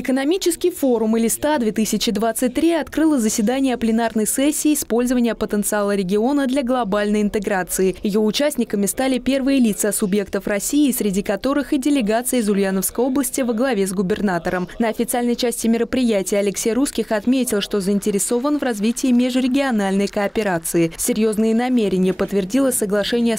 Экономический форум «Элиста-2023» открыло заседание пленарной сессии использования потенциала региона для глобальной интеграции. Ее участниками стали первые лица субъектов России, среди которых и делегация из Ульяновской области во главе с губернатором. На официальной части мероприятия Алексей Русских отметил, что заинтересован в развитии межрегиональной кооперации. Серьезные намерения подтвердило соглашение о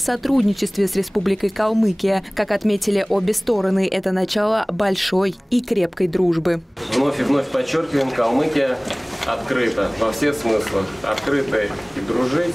сотрудничестве с Республикой Калмыкия. Как отметили обе стороны, это начало большой и крепкой дружбы. Вновь и вновь подчеркиваем, Калмыкия открыта во всех смыслах. Открыта и дружить,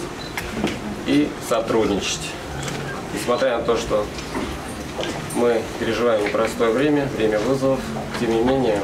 и сотрудничать. Несмотря на то, что мы переживаем непростое время, время вызовов, тем не менее,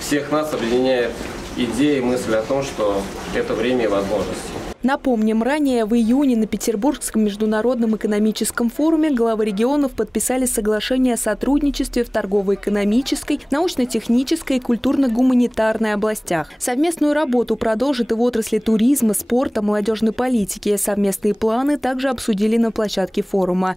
всех нас объединяет идея и мысль о том, что это время и возможности. Напомним, ранее в июне на Петербургском международном экономическом форуме главы регионов подписали соглашение о сотрудничестве в торгово-экономической, научно-технической и культурно-гуманитарной областях. Совместную работу продолжит и в отрасли туризма, спорта, молодежной политики. Совместные планы также обсудили на площадке форума.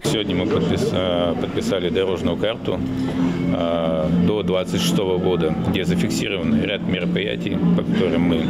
Сегодня мы э, подписали дорожную карту э, до 2026 года, где зафиксирован ряд мероприятий, по которым мы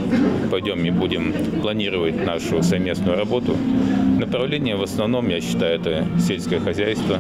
пойдем и будем планировать наш нашу совместную работу. Направление в основном, я считаю, это сельское хозяйство.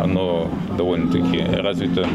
Оно довольно-таки развито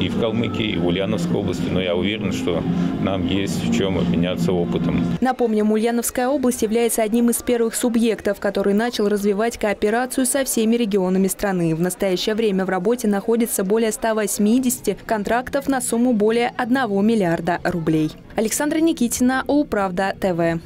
и в Калмыкии, и в Ульяновской области, но я уверен, что нам есть в чем обменяться опытом. Напомним, Ульяновская область является одним из первых субъектов, который начал развивать кооперацию со всеми регионами страны. В настоящее время в работе находится более 180 контрактов на сумму более 1 миллиарда рублей. Александра Никитина, Управда ТВ.